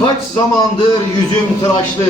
Kaç zamandır yüzüm tıraşlı.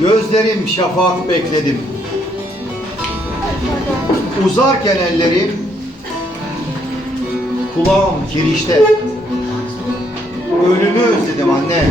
Gözlerim şafak bekledim. Uzarken ellerim kulağım kirişte. Ölümü özledim anne.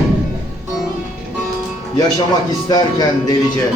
Yaşamak isterken delice.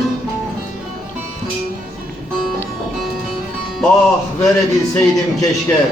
Ah verebilseydim keşke.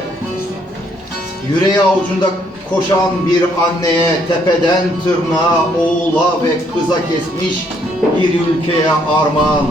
Yüreği avucunda koşan bir anneye tepeden tırnağa oğula ve kıza kesmiş bir ülkeye armağan.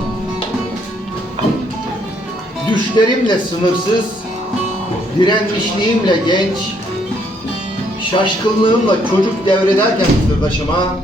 Düşlerimle sınırsız, direnmişliğimle genç, şaşkınlığımla çocuk devrederken sırdaşıma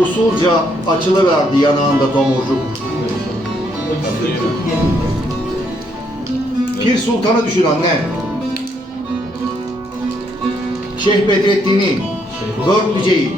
usulca açılıverdi yanağında tomurcuk. Pir Sultan'ı düşün anne. Şeyh Bedrettin'i, Dörtlüce'yi.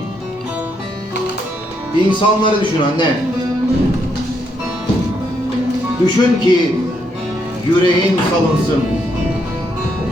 İnsanları düşün anne. Düşün ki yüreğin salınsın.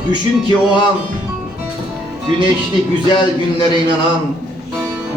Düşün ki o an güneşli güzel günlere inanan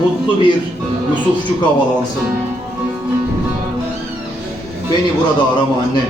mutlu bir Yusufçuk havalansın. Beni burada arama anne.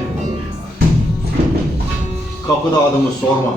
Kapıda adımı sorma.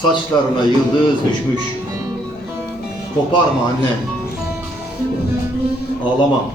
Saçlarına yıldız düşmüş. Koparma anne. Ağlama.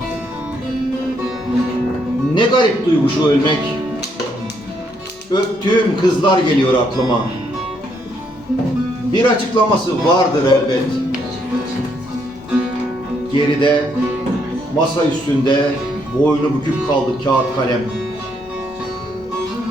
Ne garip duygu şu ölmek. Öptüğüm kızlar geliyor aklıma. Bir açıklaması vardır elbet. Geride, masa üstünde boynu bükük kaldı kağıt kalem.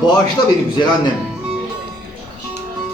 Bağışla beni güzel annem.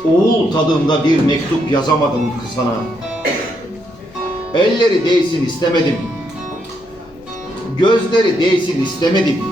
Oğul tadında bir mektup yazamadım sana. Elleri değsin istemedim. Gözleri değsin istemedim.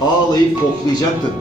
Ağlayıp koklayacaktın.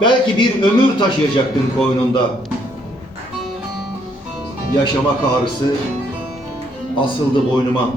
Belki bir ömür taşıyacaktın koynunda. Yaşamak ağrısı asıldı boynuma.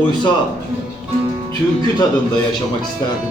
Oysa türkü tadında yaşamak isterdim.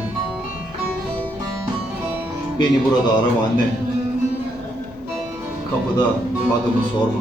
Beni burada arama anne. Kapıda adımı sorma.